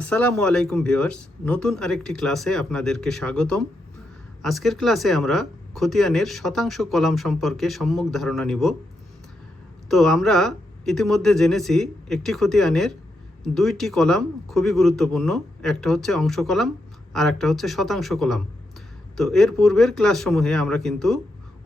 আসসালামু আলাইকুম ভিউয়ার্স, নতুন আরেকটি ক্লাসে আপনাদেরকে স্বাগতম। আজকের ক্লাসে আমরা খতিয়ানের শতাংশ কলাম সম্পর্কে সম্যক ধারণা নিব। তো আমরা ইতিমধ্যে জেনেছি একটি খতিয়ানের দুইটি কলাম খুবই গুরুত্বপূর্ণ, একটা হচ্ছে অংশ কলাম আর একটা হচ্ছে শতাংশ কলাম। তো এর পূর্বের ক্লাসসমূহে আমরা কিন্তু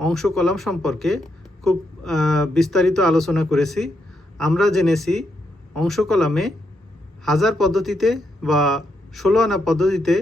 অংশ কলাম সম্পর্কে খুব বিস্তারিত আলোচনা করেছি। আমরা জেনেছি অংশ কলামে হাজার পদ্ধতিতে বা ষোলো আনা পদ্ধতিতে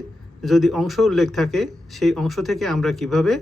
যদি অংশ উল্লেখ থাকে, সেই অংশ থেকে আমরা কীভাবে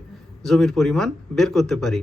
জমির পরিমাণ বের করতে পারি?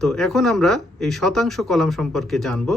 তো এখন আমরা এই শতাংশ কলাম সম্পর্কে জানব।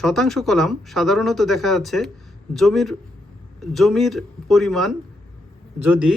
শতাংশ কলাম সাধারণত দেখা যাচ্ছে জমির জমির পরিমাণ যদি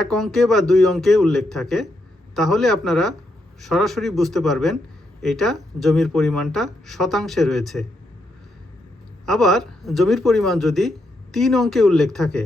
এক অঙ্কে বা দুই অঙ্কে উল্লেখ থাকে, তাহলে আপনারা সরাসরি বুঝতে পারবেন এটা জমির পরিমাণটা শতাংশে রয়েছে। আবার জমির পরিমাণ যদি তিন অঙ্কে উল্লেখ থাকে,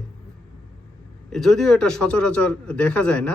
যদিও এটা সচরাচর দেখা যায় না,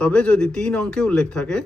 তবে যদি তিন অঙ্কে উল্লেখ থাকে,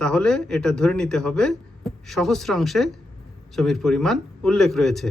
তাহলে এটা ধরে নিতে হবে সহস্রাংশে জমির পরিমাণ উল্লেখ রয়েছে।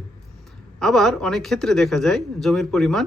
আবার অনেক ক্ষেত্রে দেখা যায় জমির পরিমাণ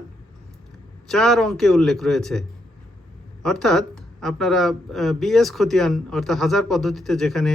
চার অঙ্কে উল্লেখ রয়েছে। অর্থাৎ আপনারা বিএস খতিয়ান অর্থাৎ হাজার পদ্ধতিতে যেখানে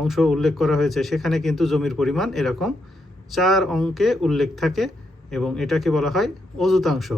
অংশ উল্লেখ করা হয়েছে। সেখানে কিন্তু জমির পরিমাণ এরকম। চার অঙ্কে উল্লেখ থাকে এবং এটাকে বলা হয় অযুতাংশ।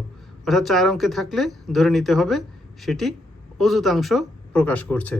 অর্থাৎ চার অঙ্কে থাকলে ধরে নিতে হবে সেটি অযুতাংশ প্রকাশ করছে।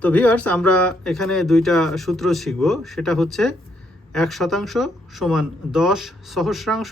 তো ভিউয়ার্স আমরা এখানে দুইটা সূত্র শিখব। সেটা হচ্ছে এক শতাংশ সমান দশ সহস্রাংশ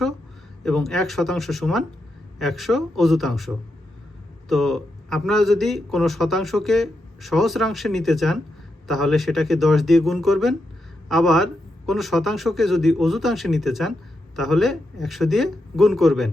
এবং এক শতাংশ সমান একশো অযুতাংশ। তো আপনারা যদি কোনো শতাংশকে সহস্রাংশে নিতে চান, তাহলে সেটাকে দশ দিয়ে গুণ করবেন। আবার কোনো শতাংশকে যদি অযুতাংশে নিতে চান, তাহলে একশো দিয়ে গুণ করবেন।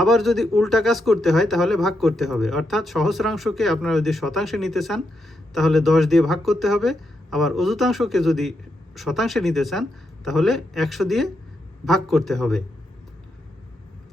আবার যদি উল্টা কাজ করতে হয়, তাহলে ভাগ করতে হবে। অর্থাৎ সহস্রাংশকে আপনারা যদি শতাংশে নিতে চান, তাহলে দশ দিয়ে ভাগ করতে হবে। আবার অযুতাংশকে যদি শতাংশে নিতে চান, তাহলে একশো দিয়ে ভাগ করতে হবে।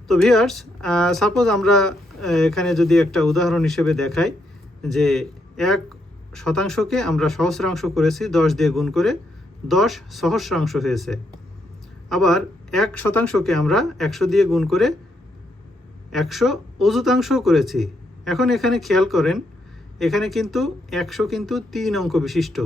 তো ভিউয়ার্স সাপোজ আমরা এখানে যদি একটা উদাহরণ হিসেবে দেখাই, যে এক শতাংশকে আমরা সহস্রাংশ করেছি, দশ দিয়ে গুণ করে দশ সহস্রাংশ হয়েছে। আবার এক শতাংশকে আমরা একশো দিয়ে গুণ করে একশো অযুতাংশও করেছি। এখন এখানে খেয়াল করেন, এখানে কিন্তু একশো কিন্তু তিন অঙ্ক বিশিষ্ট।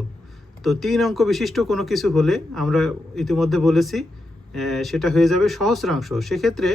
তো তিন অঙ্ক বিশিষ্ট কোনো কিছু হলে আমরা ইতিমধ্যে বলেছি সেটা হয়ে যাবে সহস্রাংশ। সেক্ষেত্রে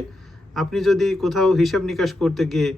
আপনি যদি কোথাও হিসাব নিকাশ করতে গিয়ে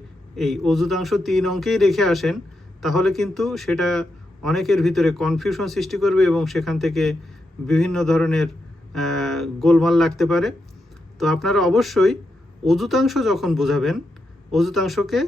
এই অযুতাংশ তিন অঙ্কেই রেখে আসেন তাহলে কিন্তু সেটা অনেকের ভিতরে কনফিউশন সৃষ্টি করবে এবং সেখান থেকে বিভিন্ন ধরনের গোলমাল লাগতে পারে। তো আপনারা অবশ্যই অযুতাংশ যখন বোঝাবেন, অযুতাংশকে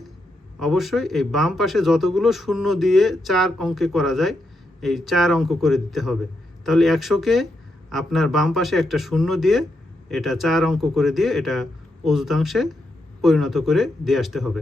অবশ্যই এই বাম পাশে যতগুলো শূন্য দিয়ে চার অঙ্কে করা যায়, এই চার অঙ্ক করে দিতে হবে। তাহলে একশোকে আপনার বাম পাশে একটা শূন্য দিয়ে এটা চার অঙ্ক করে দিয়ে এটা অযুতাংশে পরিণত করে দিয়ে আসতে হবে।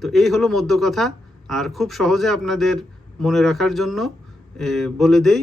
তো এই হলো মধ্য কথা আর খুব সহজে আপনাদের মনে রাখার জন্য বলে দেই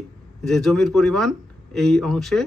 যে জমির পরিমাণ এই অংশে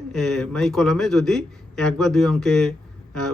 এই কলামে যদি এক বা দুই অঙ্কে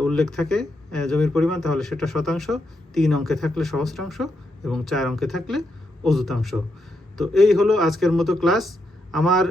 উল্লেখ থাকে জমির পরিমাণ তাহলে সেটা শতাংশ তিন অঙ্কে থাকলে সহস্রাংশ এবং চার অঙ্কে থাকলে অযুতাংশ। তো এই হলো আজকের মতো ক্লাস। আমার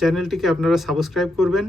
চ্যানেলটিকে আপনারা সাবস্ক্রাইব করবেন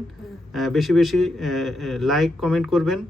বেশি বেশি লাইক কমেন্ট করবেন।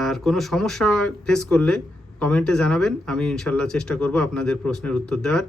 আর কোনো সমস্যা ফেস করলে কমেন্টে জানাবেন, আমি ইনশাল্লাহ চেষ্টা করব আপনাদের প্রশ্নের উত্তর দেওয়ার।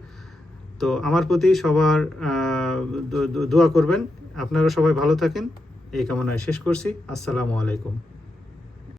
তো আমার প্রতি সবার দোয়া করবেন। আপনারা সবাই ভালো থাকেন। এই কামনায় শেষ করছি। আসসালামু আলাইকুম।